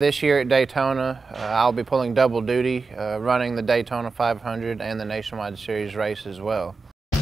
This year at Daytona, uh, I'll be pulling double duty, uh, running the Daytona 500 and the Nationwide Series race as well. Uh,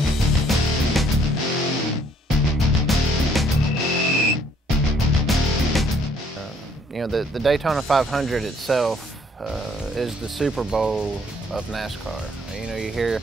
you know, the, the Daytona 500 itself uh, is the Super Bowl of NASCAR. You know, you hear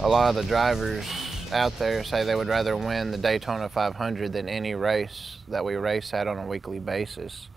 a lot of the drivers out there say they would rather win the Daytona 500 than any race that we race at on a weekly basis.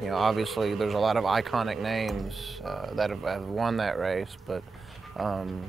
You know, obviously there's a lot of iconic names uh, that have, have, won that race, but um,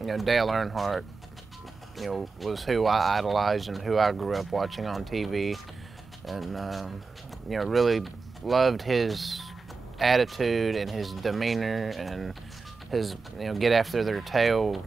you know, Dale Earnhardt, you know, was who I idolized and who I grew up watching on TV, and um, you know, really loved his attitude and his demeanor and his, you know, get after their tail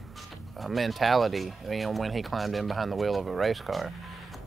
uh, mentality, you know, when he climbed in behind the wheel of a race car.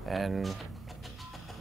And,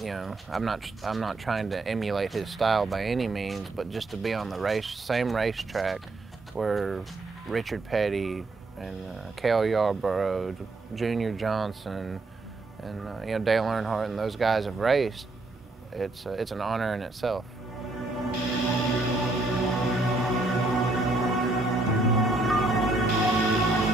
you know, I'm not, I'm not trying to emulate his style by any means, but just to be on the race, same racetrack where Richard Petty and uh, Cale Yarborough, Junior Johnson, and, uh, you know, Dale Earnhardt and those guys have raced, it's, uh, it's an honor in itself.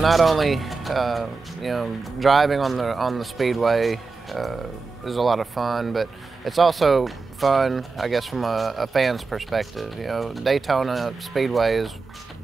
Not only uh, you know driving on the on the speedway uh, is a lot of fun, but it's also fun, I guess, from a, a, fan's perspective. You know, Daytona Speedway is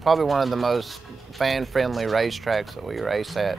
probably one of the most fan-friendly racetracks that we race at.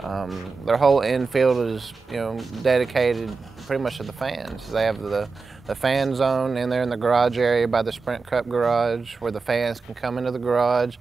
Um, their whole infield is, you know, dedicated pretty much to the fans. They have the, the fan zone in there in the garage area by the Sprint Cup garage where the fans can come into the garage.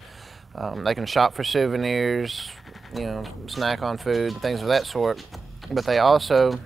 Um, they can shop for souvenirs, you know, snack on food, things of that sort. But they also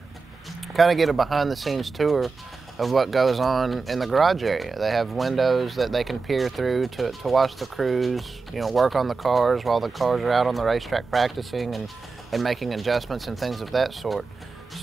kind of get a behind the scenes tour of what goes on in the garage area. They have windows that they can peer through to, to watch the crews, you know, work on the cars while the cars are out on the racetrack practicing and, and making adjustments and things of that sort.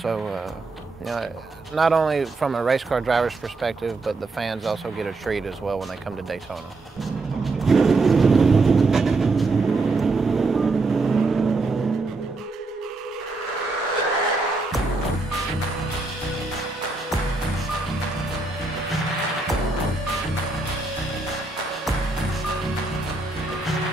So, uh, you know, not only from a race car driver's perspective, but the fans also get a treat as well when they come to Daytona.